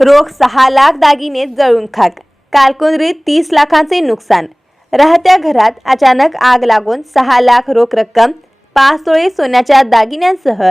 रोख सहा लाख दागिने जळून खाक. कालकुंद्रीत तीस लाखांचे नुकसान. राहत्या घरात अचानक आग लागून सहा लाख रोख रक्कम पाच तोळे सोन्याच्या दागिन्यांसह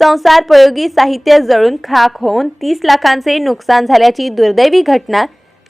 संसारपयोगी साहित्य जळून खाक होऊन तीस लाखांचे नुकसान झाल्याची दुर्दैवी घटना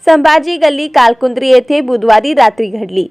संभाजी गल्ली कालकुंद्री येथे बुधवारी रात्री घडली.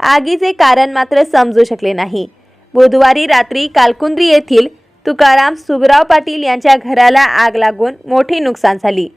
आगीचे कारण मात्र समजू शकले नाही. बुधवारी रात्री कालकुंद्री येथील तुकाराम सुबराव पाटील यांच्या घराला आग लागून मोठी नुकसान झाली.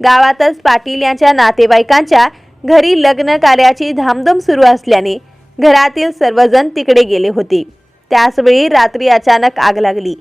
गावातच पाटील यांच्या नातेवाईकांच्या घरी लग्न कार्याची धामधूम सुरू असल्याने घरातील सर्वजण तिकडे गेले होते. त्याचवेळी रात्री अचानक आग लागली.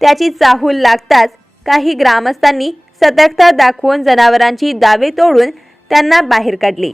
त्याची चाहूल लागताच काही ग्रामस्थांनी सतर्कता दाखवून जनावरांची दावे तोडून त्यांना बाहेर काढले.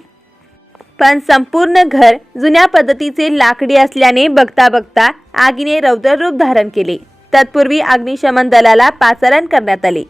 पण संपूर्ण घर जुन्या पद्धतीचे लाकडी असल्याने बघता बघता आगीने रौद्ररूप धारण केले. तत्पूर्वी अग्निशमन दलाला पाचारण करण्यात आले.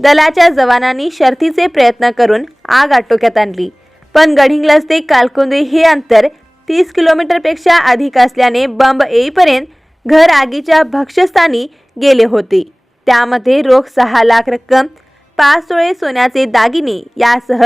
दलाच्या जवानांनी शर्थीचे प्रयत्न करून आग आटोक्यात आणली. पण गडिंग्लज ते कालकुंद्री हे अंतर तीस किलोमीटरपेक्षा अधिक असल्याने बंब येईपर्यंत घर आगीच्या भक्ष्यस्थानी गेले होते. त्यामध्ये रोख सहा लाख रक्कम पाच तोळे सोन्याचे दागिने यासह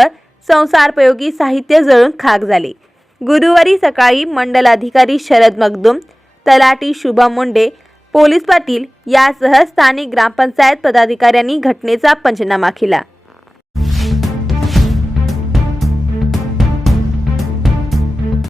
संसारपयोगी साहित्य जळून खाक झाले. गुरुवारी सकाळी मंडल अधिकारी शरद मगदुम तलाटी शुभम मुंडे पोलीस पाटील यासह स्थानिक ग्रामपंचायत पदाधिकाऱ्यांनी घटनेचा पंचनामा केला.